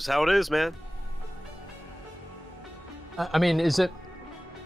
Just how it is, man. I I mean, is it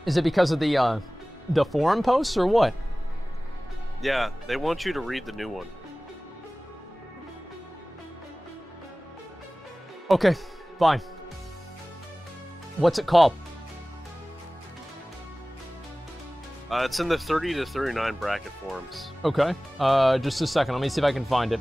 is it because of the uh, the forum posts or what? Yeah, they want you to read the new one. Okay, fine. What's it called? Uh, it's in the 30 to 39 bracket forums. Okay. Uh, just a second. Let me see if I can find it.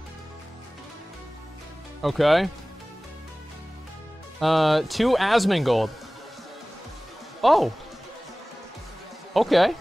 Okay. Uh, two Asmongold. Oh. Okay.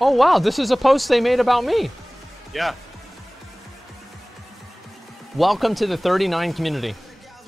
Oh wow, this is a post they made about me. Yeah. Welcome to the 39 community.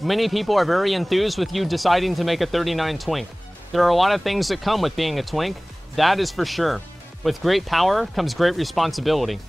Many people are very enthused with you deciding to make a 39 twink. There are a lot of things that come with being a twink, that is for sure. With great power comes great responsibility.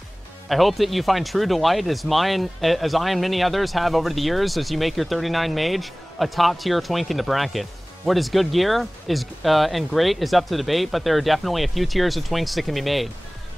I hope that you find true delight as mine as I and many others have over the years as you make your 39 mage a top tier twink in the bracket. What is good gear is uh, and great is up to debate, but there are definitely a few tiers of twinks that can be made.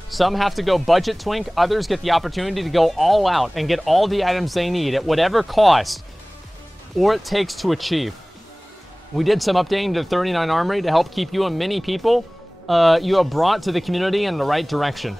Some have to go budget twink, others get the opportunity to go all out and get all the items they need at whatever cost or it takes to achieve. We did some updating to 39 Armory to help keep you and many people uh, you have brought to the community in the right direction.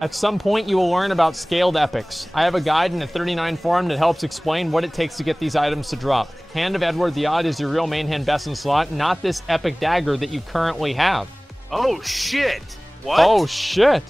At some point, you will learn about scaled epics. I have a guide in the 39 forum that helps explain what it takes to get these items to drop. Hand of Edward the Odd is your real main hand best in slot, not this epic dagger that you currently have. Oh shit! What? Oh shit!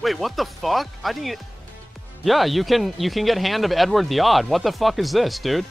Wait, what the fuck? I didn't. Yeah, you can you can get Hand of Edward the Odd. What the fuck is this, dude?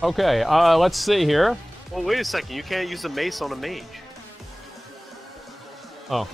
Okay, uh, let's see here. Well, wait a second. You can't use a mace on a mage. Oh,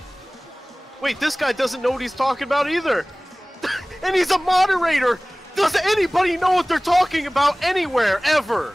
Wait, this guy doesn't know what he's talking about either. and he's a moderator. Does anybody know what they're talking about anywhere ever?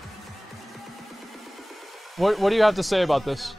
what what do you have to say about this?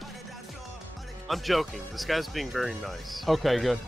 I'm joking. This guy's being very nice. Okay, good.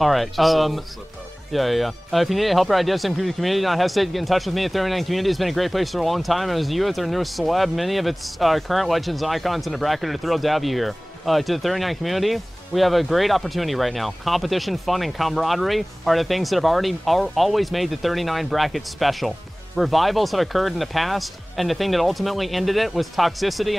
All right. Just a Um, little slip up. Yeah, yeah. yeah. Uh, if you need help or ideas improve the community, don't hesitate to get in touch with me. The 39 community has been a great place for a long time. As you, as our newest celeb, many of its uh, current legends and icons in the bracket are thrilled to have you here. Uh, to the 39 community, we have a great opportunity right now. Competition, fun, and camaraderie are the things that have already al- always made the 39 bracket special. Revivals have occurred in the past, and the thing that ultimately ended it was toxicity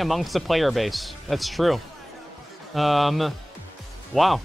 amongst the player base. That's true. Um, wow.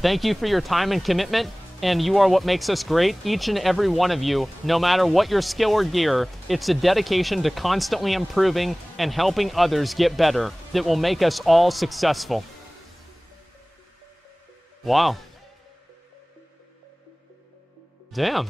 Thank you for your time and commitment, and you are what makes us great. Each and every one of you, no matter what your skill or gear, it's a dedication to constantly improving and helping others get better that will make us all successful. Wow. Damn.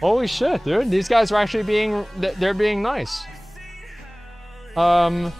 Holy shit, dude. These guys are actually being... They're being nice. Um, Yeah,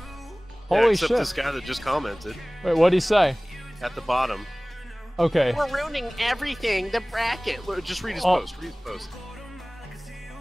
holy except shit. this guy that just commented Wait, what'd he say? at the bottom. Okay. We're ruining everything. The bracket. Look, Just read his Oh. post. Read his post.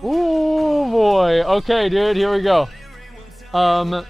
Ooh boy. Okay, dude. Here we go. Um.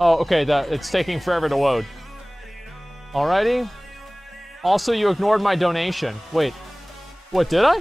Oh, okay. That it's taking forever to load. Alrighty. Also, you ignored my donation. Wait. What did I?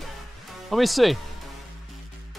Let me see.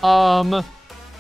Um.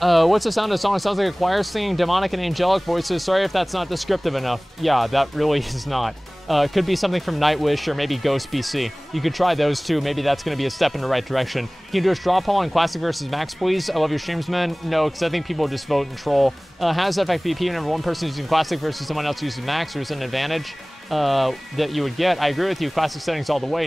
Uh, what's the sound of the song? It sounds like a choir singing demonic and angelic voices. Sorry if that's not descriptive enough. Yeah, that really is not. Uh, could be something from Nightwish or maybe Ghost BC. You could try those too. Maybe that's going to be a step in the right direction. Can you do a straw poll on Classic versus Max, please? I love your streams, man. No, because I think people just vote and troll. Uh, how does whenever one person is using Classic versus someone else using Max, or is an advantage uh, that you would get? I agree with you. Classic settings all the way.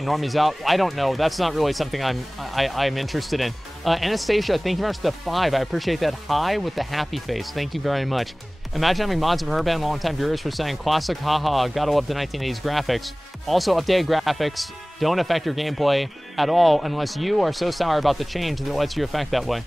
Normies out. I don't know. That's not really something I'm I, I'm interested in. Uh, Anastasia, thank you very much for the five. I appreciate that. Hi with the happy face. Thank you very much. Imagine having mods of Herban longtime viewers for saying classic haha gotta love the 1980s graphics. Also updated graphics don't affect your gameplay at all unless you are so sour about the change that it lets you affect that way.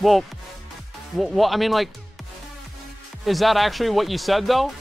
Well, well, well I mean like is that actually what you said though?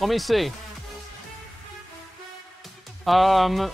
Let me see. Um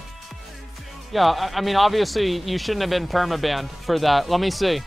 yeah, I, I mean obviously you shouldn't have been permabanned for that. Let me see.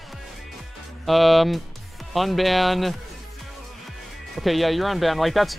Um unban. Okay, yeah, you're unbanned. Like that's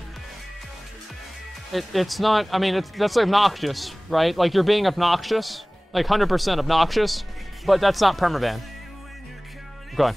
it, it's not I mean it's that's obnoxious, right? Like you're being obnoxious, like 100% obnoxious, but that's not permaban. Okay.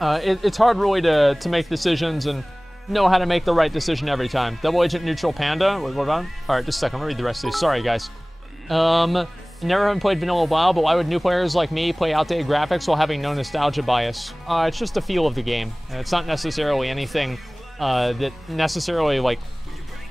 Uh, it, it's hard really to, to make decisions and know how to make the right decision every time. Double Agent Neutral Panda. What about? All right, just a second. Let me read the rest of these. Sorry, guys. Um, Never haven't played Vanilla WoW, but why would new players like me play outdated graphics while having no nostalgia bias? Uh, it's just the feel of the game. It's not necessarily anything uh, that necessarily like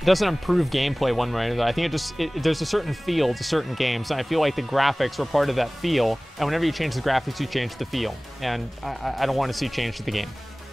doesn't improve gameplay one way or another. I think it just it, there's a certain feel to certain games, and I feel like the graphics were part of that feel. And whenever you change the graphics, you change the feel, and I, I don't want to see change to the game.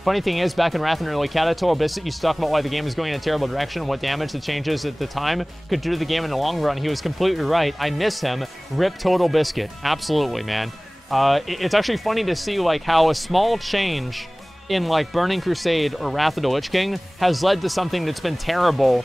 Funny thing is, back in Wrath and Early Catatol, Biscuit used to talk about why the game is going in a terrible direction and what damage the changes at the time could do to the game in the long run. He was completely right. I miss him. Rip TotalBiscuit. Absolutely, man. Uh, it's actually funny to see like how a small change in like Burning Crusade or Wrath of the Lich King has led to something that's been terrible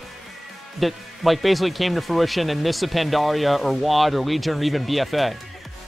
that like basically came to fruition in of Pandaria or WoD or Legion or even BFA.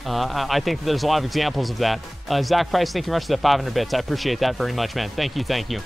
Uh, I think there's a lot of examples of that. Uh, Zach Price, thank you very much for the 500 bits. I appreciate that very much, man. Thank you, thank you.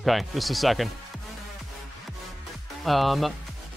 Okay, just a second. Um,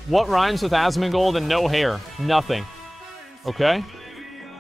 what rhymes with Asmongold and no hair? Nothing. Okay.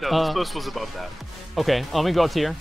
No, uh, post was about that. Okay, let me go up here.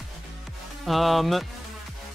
Um,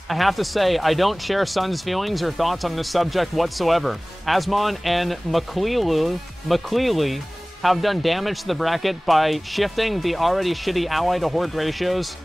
I have to say, I don't share Sun's feelings or thoughts on this subject whatsoever. Asmon and McCleely, McCleely have done damage to the bracket by shifting the already shitty ally to horde ratios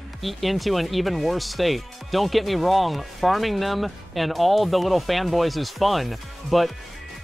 into an even worse state. Don't get me wrong, farming them and all the little fanboys is fun, but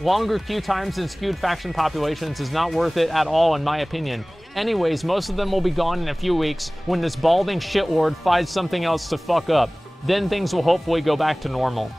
longer queue times and skewed faction populations is not worth it at all in my opinion. Anyways, most of them will be gone in a few weeks when this balding shitlord finds something else to fuck up. Then things will hopefully go back to normal.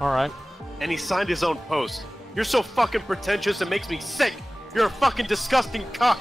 Alright. And he signed his own post. You're so fucking pretentious it makes me sick. You're a fucking disgusting cock.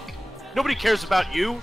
Nobody cares about you.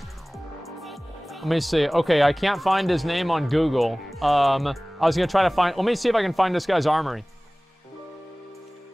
Let me see. Okay, I can't find his name on Google. Um, I was gonna try to find. Let me see if I can find this guy's armory.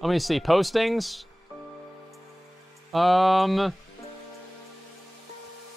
Let me see postings. Um,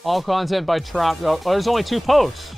all content by Trap. Oh, there's only two posts.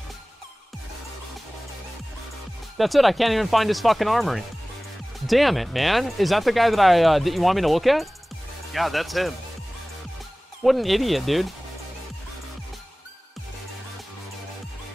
That's it. I can't even find his fucking armory. Damn it, man. Is that the guy that I uh, that you want me to look at? Yeah, that's him. What an idiot, dude.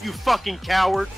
You fucking coward.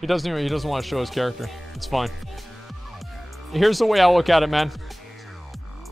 He doesn't even he doesn't want to show his character. It's fine. Here's the way I look at it, man.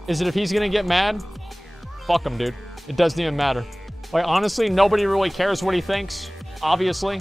Is it if he's gonna get mad? Fuck him, dude. It doesn't even matter. Like honestly, nobody really cares what he thinks, obviously.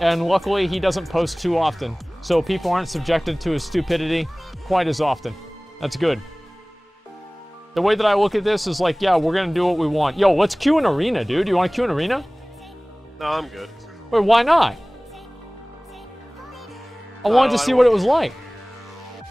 And luckily he doesn't post too often so people aren't subjected to his stupidity quite as often. That's good. The way that I look at this is like, yeah, we're gonna do what we want. Yo, let's queue an arena, dude. You want to queue an arena? No, I'm good. Wait, why not? I wanted to see what it was like.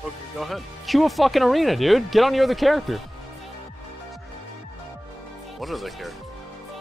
Okay, go ahead. Queue a fucking arena, dude. Get on your other character. What other character?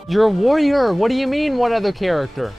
You're a warrior. What do you mean, what other character?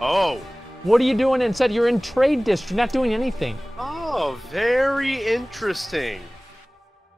Oh. What are you doing instead? You're in trade district. You're not doing anything. Oh, very interesting.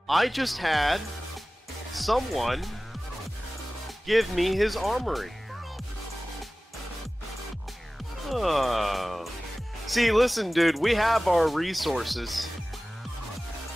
I just had someone give me his armory. Oh. See, listen, dude, we have our resources.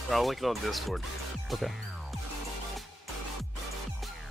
I'll link it on Discord. Okay.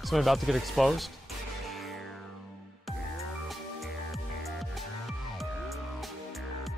Somebody about to get exposed?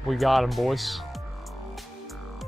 We got him, boys.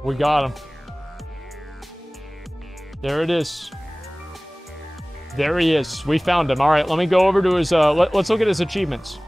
We got him. There it is. There he is. We found him. All right, let me go over to his, uh, let, let's look at his achievements.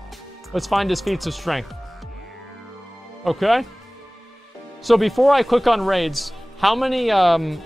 Let's find his feats of strength. Okay. So before I click on raids, how many, um,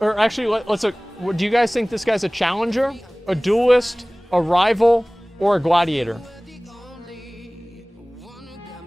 or actually, let, us look, do you guys think this guy's a challenger, a duelist, a rival, or a gladiator?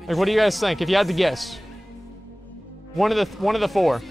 Like, what do you guys think? If you had to guess, one of the one of the four.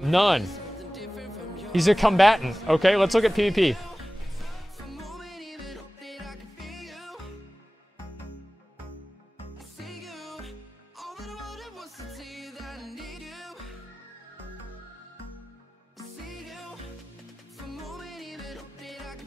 None. He's a combatant. Okay, let's look at PvP.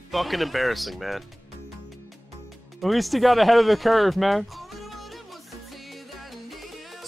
Fucking embarrassing, man. At least he got ahead of the curve, man.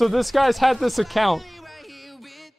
So this guy's had this account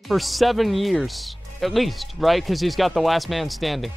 for seven years, at least, right? Because he's got the last man standing.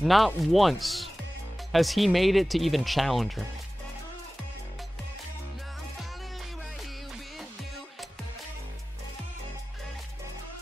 Not once has he made it to even challenge challenger.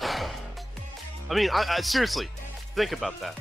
I mean, I, I seriously, think about that.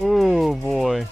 Oh boy.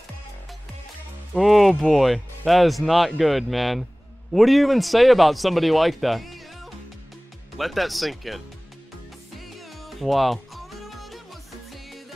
Oh boy. That is not good, man. What do you even say about somebody like that? Let that sink in. Wow.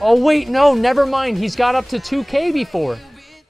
Oh wait, no, never mind. He's got up to 2k before.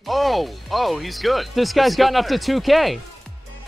Oh, oh, he's good. This guy's He's gotten up to 2k.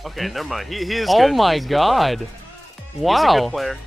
Okay, never mind. He, he is Oh good. my He's a good god. He's a good Wow. player.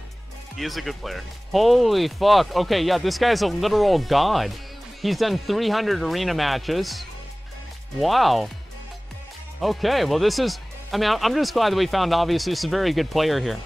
He is a good player. Holy fuck. Okay, yeah, this guy's a literal god. He's done 300 arena matches. Wow. Okay, well, this is. I mean, I'm just glad that we found obviously this is a very good player here.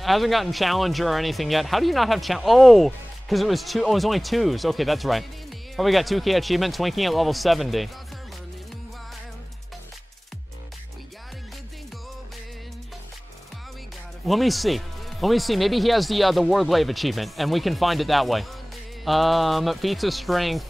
Hasn't gotten challenger or anything yet. How do you not have challenge? Oh, because it was two. Oh, it was only twos. Okay, that's right. Probably got 2K achievement, Twinking at level 70. Let me see. Let me see. Maybe he has the uh, the Warglaive achievement, and we can find it that way. Um, feats of strength.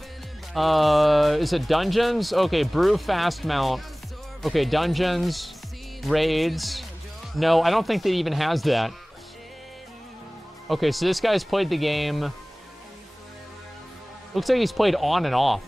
Uh, is it dungeons? Okay, Brewfest mount. Okay, dungeons, raids. No, I don't think that even has that. Okay, so this guy's played the game. Looks like he's played on and off.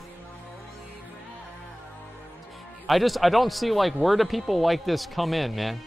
I just I don't see like where do people like this come in, man?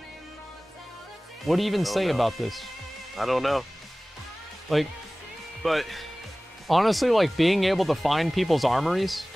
What do you even say know. about this? I don't know, Like but honestly, like being able to find people's armories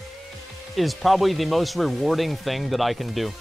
is probably the most rewarding thing that I can do.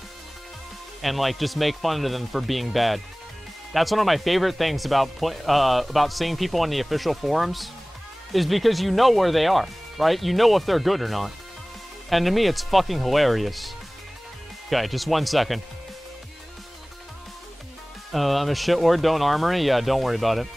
And like just make fun of them for being bad. That's one of my favorite things about uh, about seeing people on the official forums, is because you know where they are, right? You know if they're good or not. And to me, it's fucking hilarious. Okay, just one second. Uh, I'm a shitward, don't armory? Yeah, don't worry about it.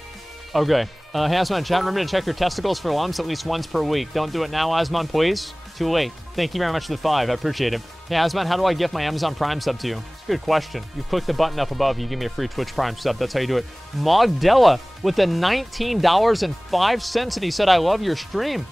Okay. Uh, hey, Asmon, chat, remember to check your testicles for lumps at least once per week. Don't do it now, Asmon, please. Too late. Thank you very much for the five. I appreciate it. Hey, Asmon, how do I gift my Amazon Prime sub to you? It's a good question. You click the button up above, you give me a free Twitch Prime sub. That's how you do it. Mogdella with the $19.05, and he said, I love your stream.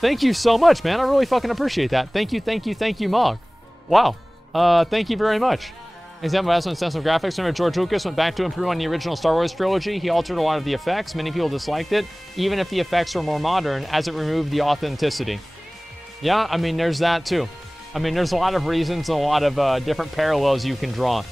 Thank you so much, man. I really fucking appreciate that. Thank you, thank you, thank you, Mog. Wow. Uh, thank you very much. Example of sensible graphics. Remember, George Lucas went back to improve on the original Star Wars trilogy. He altered a lot of the effects. Many people disliked it, even if the effects were more modern, as it removed the authenticity. Yeah, I mean, there's that too. I mean, there's a lot of reasons and a lot of uh, different parallels you can draw.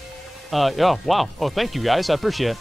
Uh, oh, wow. Oh, thank you guys. I appreciate it.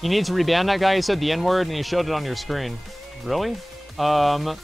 You need to reban that guy. He said the N word and he showed it on your screen. Really? Um.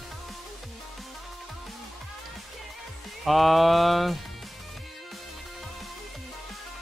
Uh.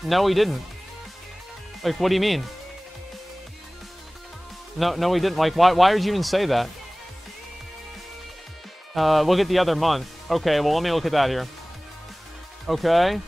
No, he didn't. Like, what do you mean? No, no, he didn't. Like, why, why would you even say that? Uh, look at the other month. Okay, well, let me look at that here. Okay.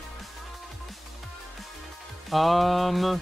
Um.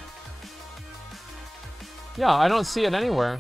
Yeah, I don't see it anywhere.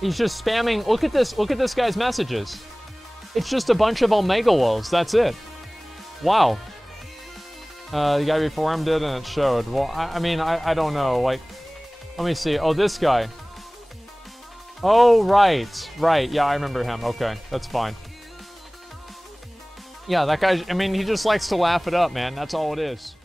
He's just spamming. Look at this. Look at this guy's messages. It's just a bunch of Omega Wolves. That's it. Wow. Uh, the guy before him did, and it showed. Well, I, I mean, I, I don't know. Like, let me see. Oh, this guy. Oh, right. Right. Yeah, I remember him. Okay, that's fine. Yeah, that guy, I mean, he just likes to laugh it up, man. That's all it is.